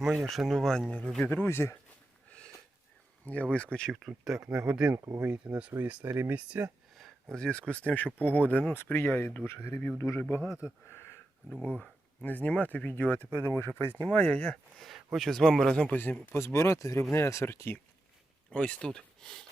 Моє шанування, любі друзі. Я вискочив тут так на годинку вийти на свої старі місця. У зв'язку з тим, що погода ну, сприяє дуже. Грибів дуже багато. Думаю, не знімати відео, а тепер думаю, що познімаю. Я хочу з вами разом позбирати грибне асорті. Ось тут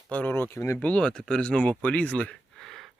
пару років не було, а тепер знову полізли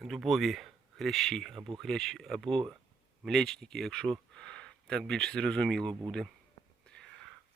дубові хрящі або хрящ, або млечники, якщо так більш зрозуміло буде.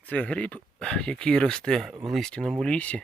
Це гриб, який росте в листяному лісі.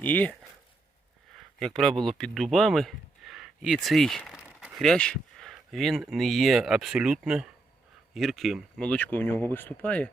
І, як правило, під дубами. І цей хрящ, він не є абсолютно гірким. Молочко в нього виступає.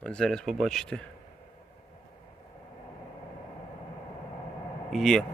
От зараз побачите. Є.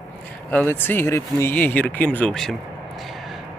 Але цей гриб не є гірким зовсім.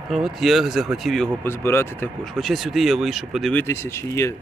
От я захотів його позбирати також. Хоча сюди я вийшов подивитися, чи є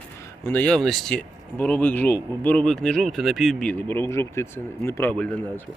в наявності боровик жов... Боровик не жовтий, а напівбілий. Боровик жовтий це неправильна назва.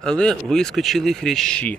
Але вискочили хрящі.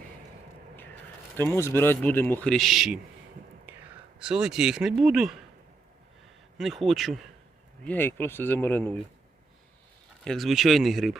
Тому збирати будемо хрящі. Солити я їх не буду, не хочу. Я їх просто замариную. Як звичайний гриб.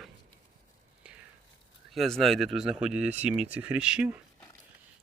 Я знаю, де тут знаходяться сім'ї цих хрящів.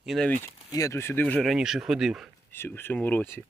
І навіть я тут сюди вже раніше ходив в цьому році,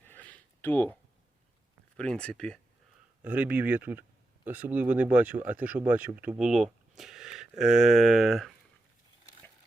то, в принципі, грибів я тут особливо не бачив, а те, що бачив, то було е-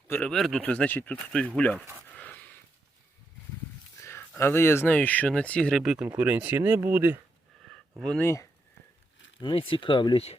перевернуто, значить тут хтось гуляв. Але я знаю, що на ці гриби конкуренції не буде. Вони не цікавлять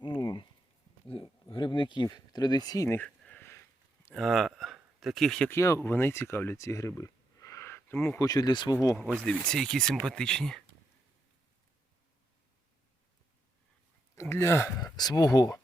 ну, грибників традиційних. А таких як я, вони цікавлять ці гриби. Тому хочу для свого, ось дивіться, які симпатичні. Для свого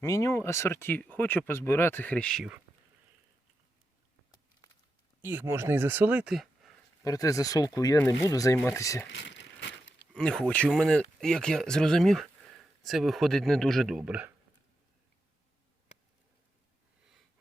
меню асорті хочу позбирати хрящів. Їх можна і засолити, проте засолкою я не буду займатися. Не хочу. У мене, як я зрозумів, це виходить не дуже добре.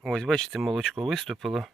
Ось, бачите, молочко виступило.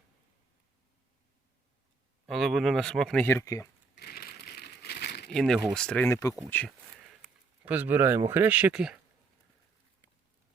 Але воно на смак не гірке. І не гостре, і не пекуче. Позбираємо хрящики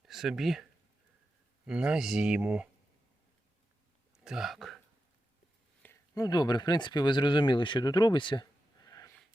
собі на зиму. Так. Ну добре, в принципі, ви зрозуміли, що тут робиться.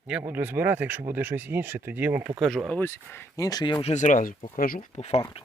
Я буду збирати, якщо буде щось інше, тоді я вам покажу. А ось інше я вже зразу покажу по факту.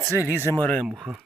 Це лізе маремуха.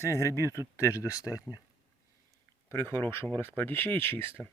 Цих грибів тут теж достатньо. При хорошому розкладі ще й чисто.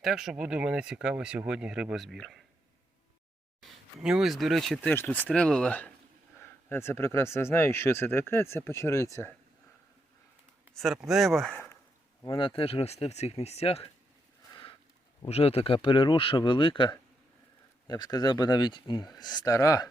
Так що буде в мене цікаво сьогодні грибозбір. І ось, до речі, теж тут стрелила. Я це прекрасно знаю, що це таке, це печериця. Серпнева. Вона теж росте в цих місцях. Уже така переросша, велика. Я б сказав би навіть стара.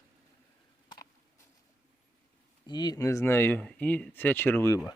І не знаю, і ця червива.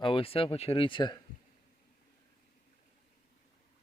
А ось ця печериця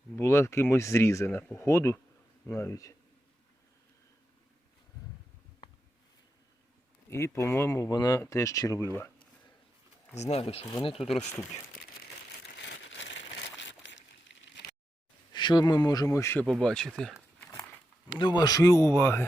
була кимось зрізана по ходу навіть. І, по-моєму, вона теж червива. Знаю, що вони тут ростуть. Що ми можемо ще побачити? До вашої уваги.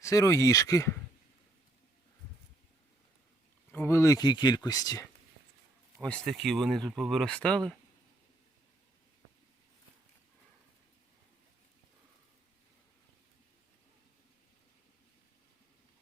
Сироїшки у великій кількості. Ось такі вони тут повиростали.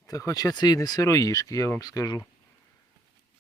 Та хоча це і не сироїшки, я вам скажу.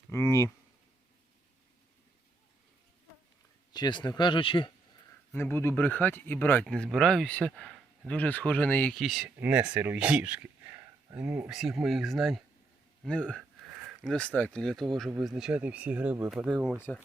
Ні. Чесно кажучи, не буду брехати і брати не збираюся. Дуже схоже на якісь не сироїшки. Ну, всіх моїх знань не достатньо для того, щоб визначати всі гриби. Подивимося,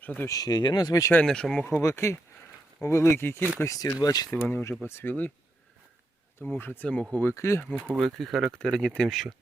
що тут ще є. Ну, звичайно, що моховики у великій кількості, бачите, вони вже поцвіли. Тому що це моховики. Моховики характерні тим, що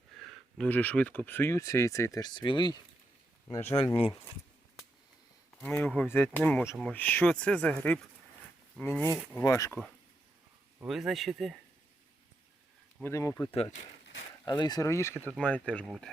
дуже швидко псуються і цей теж цвілий. На жаль, ні. Ми його взяти не можемо. Що це за гриб? Мені важко визначити. Будемо питати. Але і сироїшки тут мають теж бути.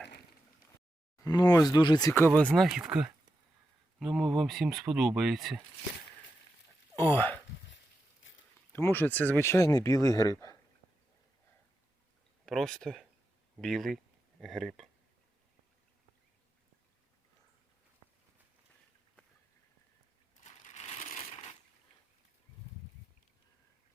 Ну ось дуже цікава знахідка. Думаю, вам всім сподобається. О! Тому що це звичайний білий гриб. Просто білий гриб.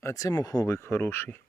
А це моховик хороший.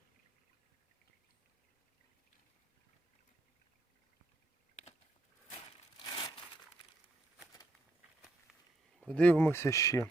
Подивимося ще.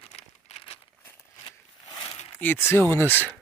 І це у нас.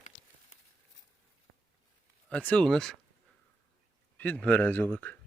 А це у нас підберезовик.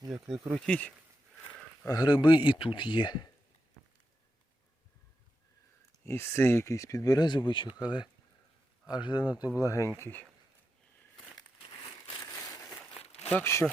Як не крутіть, а гриби і тут є. І це якийсь підберезовичок, але аж занадто благенький. Так що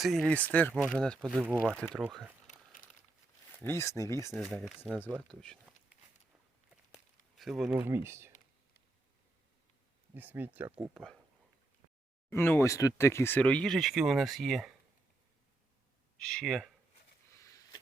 цей ліс теж може нас подивувати трохи. Ліс, не ліс, не знаю, як це назвати точно. Все воно в місті. І сміття купа. Ну ось тут такі сироїжечки у нас є. Ще.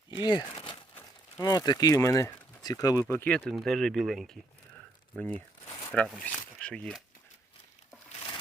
І ну такий у мене цікавий пакет, він навіть біленький. Мені трапився, так що є.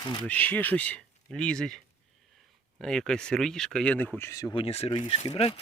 Тут ще щось лізить. А якась сироїшка. Я не хочу сьогодні сироїшки брати.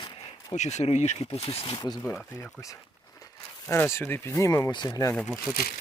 Хочу сироїшки по сусіді позбирати якось. Зараз сюди піднімемося, глянемо, що тут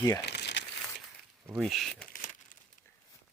є. Вище.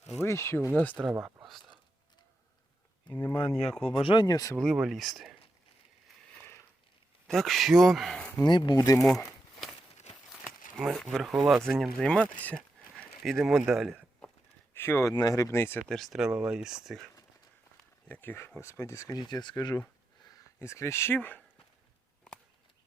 Вище у нас трава просто. І немає ніякого бажання особливо лізти. Так що не будемо ми верхолазанням займатися. Підемо далі. Ще одна грибниця теж стрелила із цих. Яких, господі, скажіть, я скажу. Із кліщів.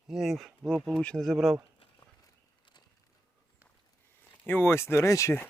Я їх благополучно забрав. І ось, до речі,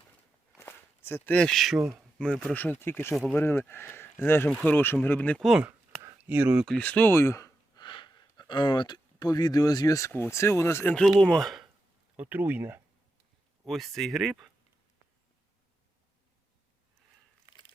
це те, що ми про що тільки що говорили з нашим хорошим грибником Ірою Клістовою. От, по відеозв'язку. Це у нас ентолома отруйна. Ось цей гриб.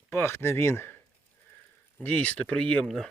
Пахне він дійсно приємно,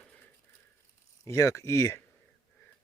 як і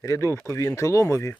рядовкові ентоломові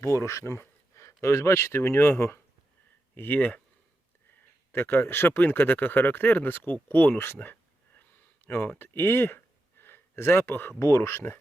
борошном. Ось бачите, у нього є така шапинка така характерна, конусна. От. І запах борошна.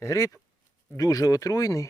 Гриб дуже отруйний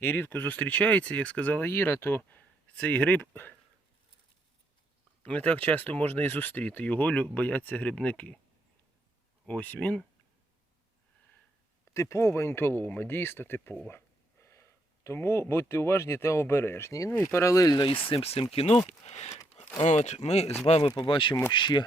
і рідко зустрічається, як сказала Іра, то цей гриб не так часто можна і зустріти. Його бояться грибники. Ось він. Типова інтолома, дійсно типова. Тому будьте уважні та обережні. Ну і паралельно із цим, цим кіно от, ми з вами побачимо ще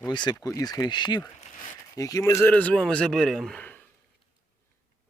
висипку із хрящів, які ми зараз з вами заберемо.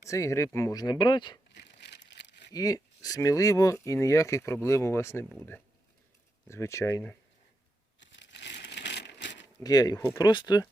Цей гриб можна брати і сміливо, і ніяких проблем у вас не буде. Звичайно. Я його просто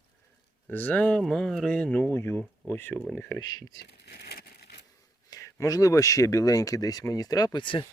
замариную. Ось вони хрещиці. Можливо, ще біленькі десь мені трапиться.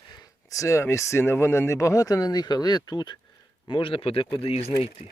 Ця місцина, вона не багата на них, але тут можна подекуди їх знайти.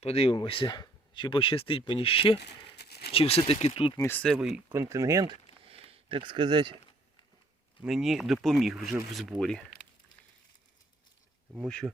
Подивимося, чи пощастить мені ще, чи все-таки тут місцевий контингент, так сказати, мені допоміг вже в зборі. Тому що,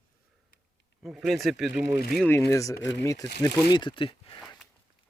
ну, в принципі, думаю, білий не, змітити, не помітити,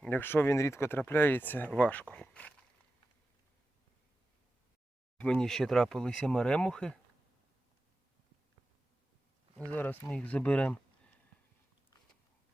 якщо він рідко трапляється, важко. Мені ще трапилися маремухи. Зараз ми їх заберемо.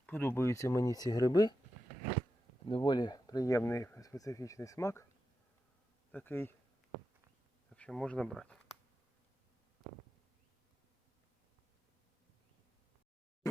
Подобаються мені ці гриби. Доволі приємний специфічний смак такий. Так що можна брати.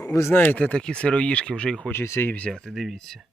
Ви знаєте, такі сироїшки вже і хочеться і взяти, дивіться.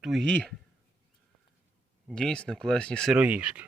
Тугі. Дійсно класні сироїшки.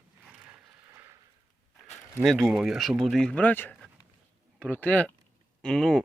Не думав я, що буду їх брати. Проте, ну,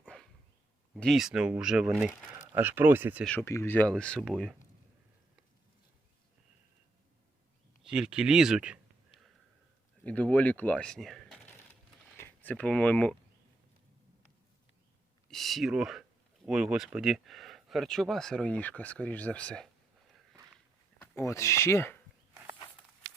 дійсно вже вони аж просяться, щоб їх взяли з собою. Тільки лізуть. і доволі класні. Це, по-моєму, сіро. Ой, господі, харчова сироїшка, скоріш за все. От ще.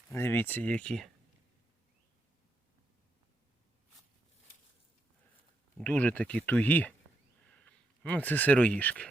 Дивіться, які. Дуже такі тугі. Ну, це сироїшки.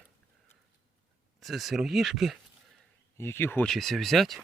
Це сироїшки, які хочеться взяти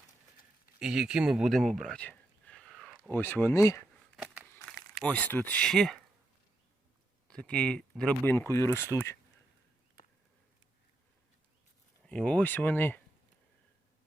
і які ми будемо брати. Ось вони. Ось тут ще такі драбинкою ростуть. І ось вони.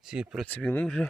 Ці процвіли вже.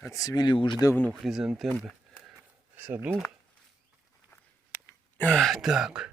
А цвілі вже давно хризантеми в саду. Так.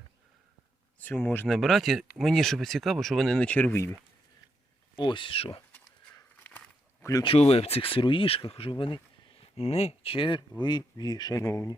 Цю можна брати. Мені ще цікаво, що вони не червиві. Ось що. Ключове в цих сироїшках, що вони не червиві, шановні.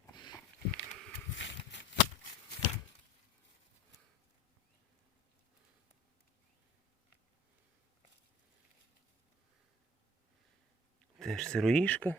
Теж сироїшка.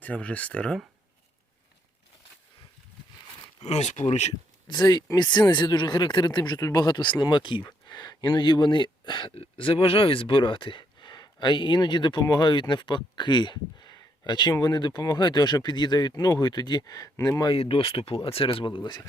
Ця вже стара. Ось поруч. Цей місцина дуже характерна тим, що тут багато слимаків. Іноді вони заважають збирати, а іноді допомагають навпаки. А чим вони допомагають, тому що під'їдають ногу і тоді немає доступу, а це розвалилося.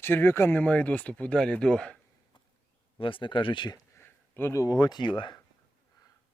Черв'якам немає доступу далі до, власне кажучи, плодового тіла.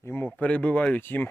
Йому перебивають їм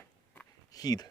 хід.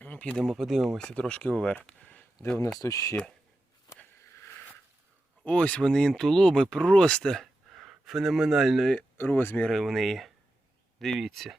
Ну, Підемо подивимося трошки вверх. Де в нас тут ще? Ось вони інтуломи, просто феноменальної розміри у неї. Дивіться.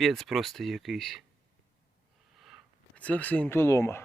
Капець просто якийсь. Це все інтулома.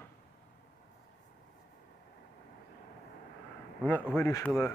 Вона вирішила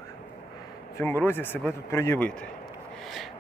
в цьому році себе тут проявити.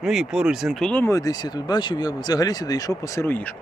Ну і поруч з інтуломою десь я тут бачив, я взагалі сюди йшов по сироїшку.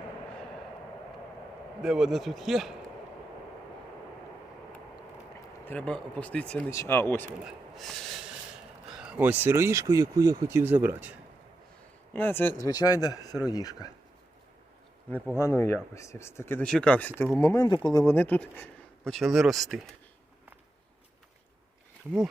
Де вона тут є? Треба опуститися нижче. А, ось вона. Ось сироїшку, яку я хотів забрати. Ну, це звичайна сироїшка. Непоганої якості. Все-таки дочекався того моменту, коли вони тут почали рости. Тому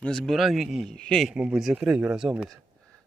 не збираю і їх. Я їх, мабуть, закрию разом із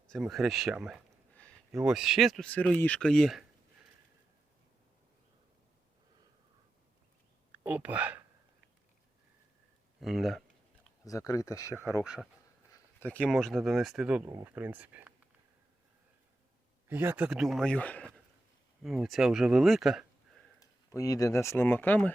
цими хрящами. І ось ще тут сироїшка є. Опа. Да. Закрита ще хороша. Такі можна донести додому, в принципі. Я так думаю. Ну, ця вже велика. Поїде нас слимаками.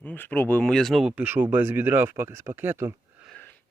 Ну, спробуємо. Я знову пішов без відра з пакетом.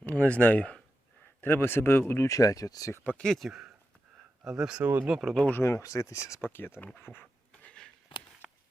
Ну, не знаю. Треба себе удучати від цих пакетів, але все одно продовжую носитися з пакетами. Фуф.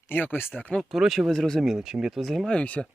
Якось так. Ну, коротше, ви зрозуміли, чим я тут займаюся.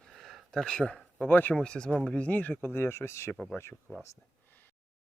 Так що побачимося з вами пізніше, коли я щось ще побачу класне.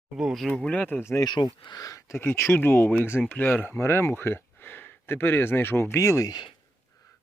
Продовжую гуляти, знайшов такий чудовий екземпляр маремухи. Тепер я знайшов білий,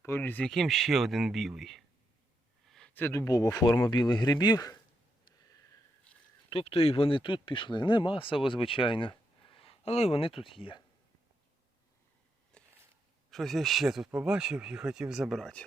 поруч з яким ще один білий. Це дубова форма білих грибів. Тобто і вони тут пішли. Не масово, звичайно. Але вони тут є. Щось я ще тут побачив і хотів забрати.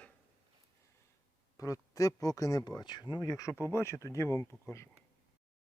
Проте поки не бачу. Ну, якщо побачу, тоді вам покажу.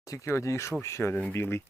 Тільки одійшов ще один білий.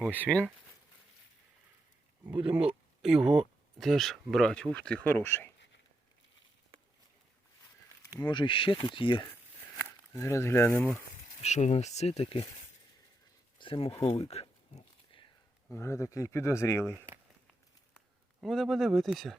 Ось він. Будемо його теж брати. Ух ти, хороший. Може ще тут є. Зараз глянемо. Що у нас це таке? Це муховик. Вже такий підозрілий. Буде подивитися.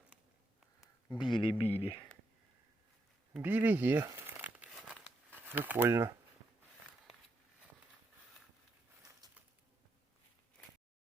Білі, білі. Білі є. Прикольно.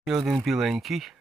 Ще один біленький.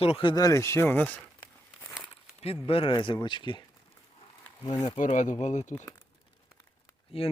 Трохи далі ще у нас підберезовочки. Мене порадували тут. І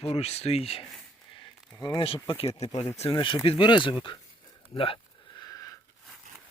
поруч стоїть. Головне, щоб пакет не падав. Це в нас що підберезовик? Да.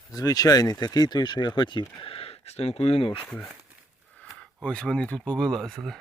Звичайний такий той, що я хотів. З тонкою ножкою. Ось вони тут повилазили.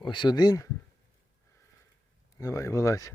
Ось один. Давай, вилазь.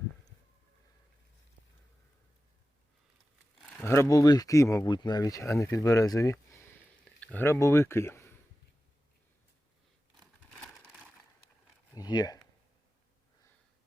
Грабовики, мабуть, навіть, а не підберезові. Грабовики. Є.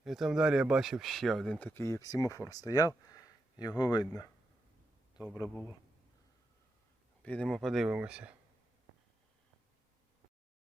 І там далі я бачив ще один такий, як сімофор стояв. Його видно. Добре було. Підемо подивимося.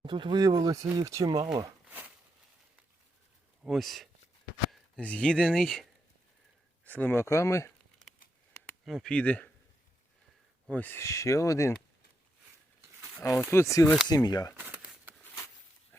Тут виявилося їх чимало. Ось з'їдений слимаками. Ну, піде. Ось ще один. А отут ціла сім'я.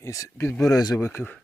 Із підберезовиків.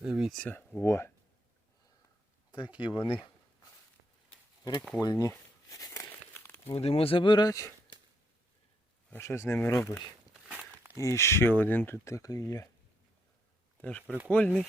Дивіться, во. Такі вони прикольні. Будемо забирати. А що з ними робити? І ще один тут такий є. Теж прикольний.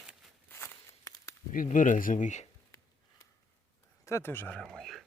Підберезовий. Та дуже гаримо їх.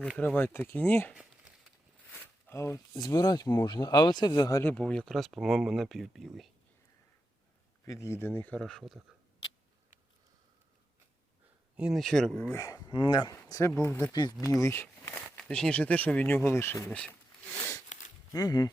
Закривати такі ні. А от збирати можна. А оце взагалі був якраз, по-моєму, напівбілий. Під'їдений хорошо так. І не червивий. Да, це був напівбілий. Точніше те, що від нього лишилося. Угу.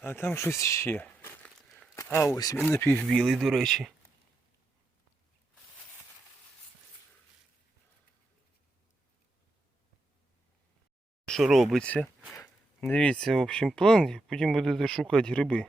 А там щось ще. А ось він напівбілий, до речі. Що робиться? Дивіться, в общем, план, потім будете шукати гриби.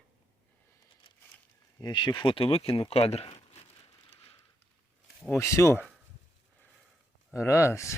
Я ще фото викину кадр. Ось. Раз.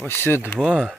Ось два.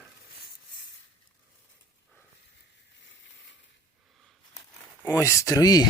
Ось три.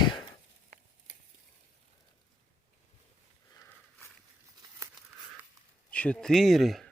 Чотири.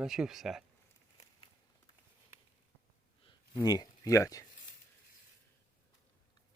Наче все. Ні, п'ять.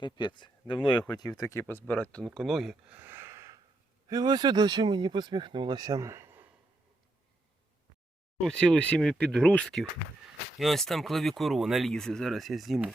Капець. Давно я хотів такі позбирати тонконогі. І ось удача мені посміхнулася. Цілу сім'ю підгрузків. І ось там клавікорона лізе. Зараз я зніму.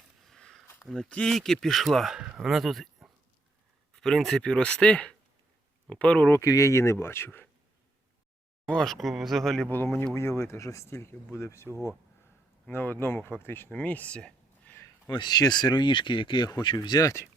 Вона тільки пішла. Вона тут, в принципі, росте. Ну, Пару років я її не бачив. Важко взагалі було мені уявити, що стільки буде всього на одному фактично місці. Ось ще сироїшки, які я хочу взяти.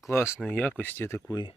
Класної якості такої.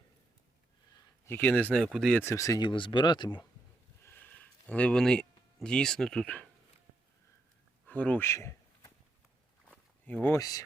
Тільки я не знаю, куди я це все діло збиратиму. Але вони дійсно тут хороші. І ось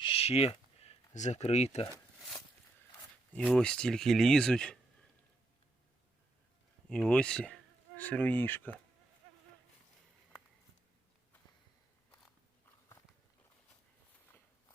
ще закрита. І ось тільки лізуть. І ось сироїшка.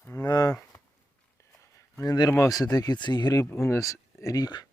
На... Не дарма все-таки цей гриб у нас рік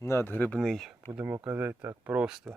надгрибний, будемо казати так, просто.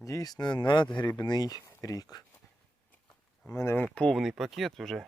Дійсно надгрибний рік. У мене повний пакет вже.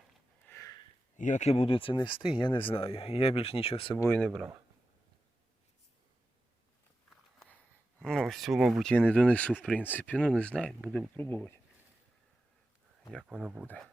Як я буду це нести, я не знаю. Я більш нічого з собою не брав. Ну, ось цього, мабуть, я не донесу, в принципі. Ну, не знаю, будемо пробувати. Як воно буде.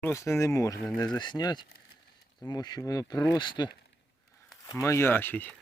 Просто не можна не засняти, тому що воно просто маячить.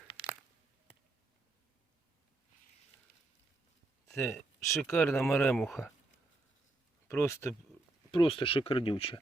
Це шикарна маремуха. Просто, просто шикарнюча.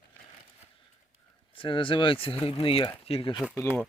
Це називається грибний, я тільки що подумав,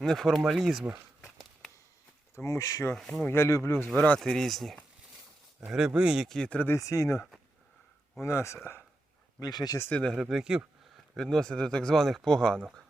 неформалізм. Тому що ну, я люблю збирати різні гриби, які традиційно у нас більша частина грибників відносить до так званих поганок.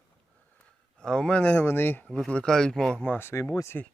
А у мене вони викликають ма- масу емоцій.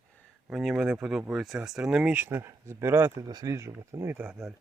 Мені мене подобається гастрономічно збирати, досліджувати, ну і так далі.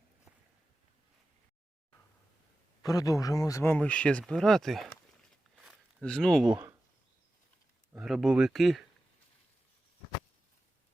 Продовжимо з вами ще збирати. Знову грабовики.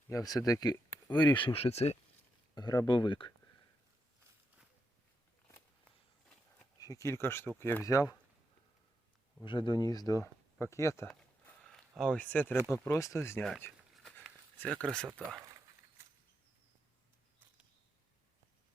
Я все-таки вирішив, що це грабовик. Ще кілька штук я взяв, вже доніс до пакета. А ось це треба просто зняти. Це красота.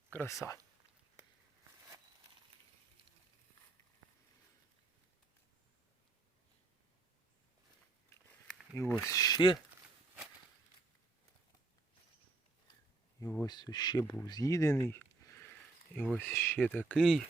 Краса. І ось ще. І ось ще був з'їдений. І ось ще такий.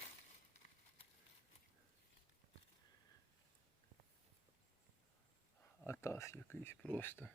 Атас якийсь просто.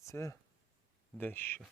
Це дещо.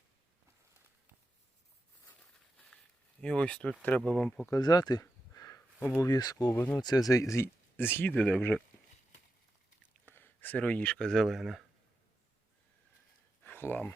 І ось тут треба вам показати обов'язково. Ну це за- з'ї- з'їдена вже сироїшка зелена. В хлам.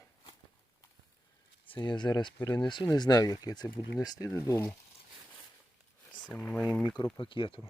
Це я зараз перенесу. Не знаю, як я це буду нести додому. З цим моїм мікропакетом.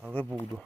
Але буду.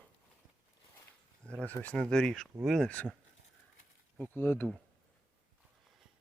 Зараз ось на доріжку винесу, покладу.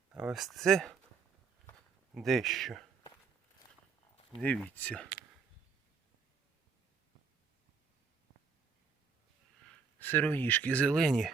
А ось це дещо. Дивіться. Сироїшки зелені.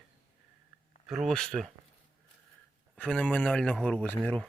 Просто феноменального розміру.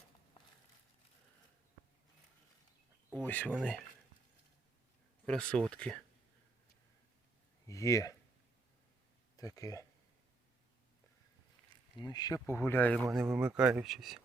Ось вони. Красотки. Є таке. Ну ще погуляємо, не вимикаючись.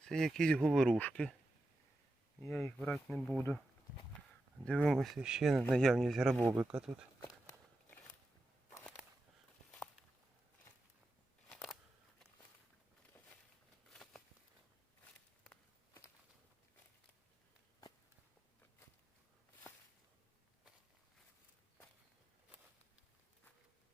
Це якісь говорушки. Я їх брати не буду. Дивимося ще на наявність грабовика тут.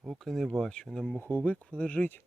Поки не бачу. Нам муховик лежить.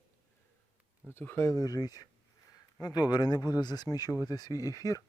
Ну то хай лежить. Ну добре, не буду засмічувати свій ефір.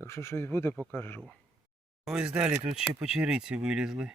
Якщо щось буде, покажу. Ось далі тут ще почериці вилізли.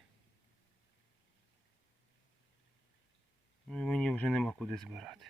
Ну і мені вже нема куди збирати.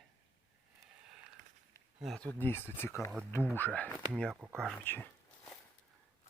Не, тут дійсно цікаво, дуже, м'яко кажучи.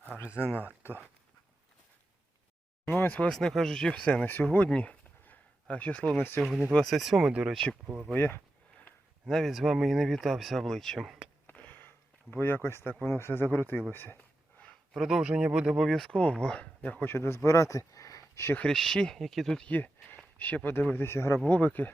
Аж занадто. Ну ось, власне кажучи, все на сьогодні. А число на сьогодні 27, до речі, було, бо я навіть з вами і не вітався обличчям. Бо якось так воно все закрутилося. Продовження буде обов'язково, бо я хочу дозбирати ще хрящі, які тут є. Ще подивитися грабовики.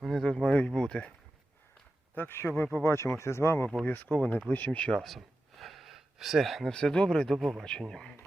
Вони тут мають бути. Так що ми побачимося з вами обов'язково найближчим часом. Все, на все добре до побачення.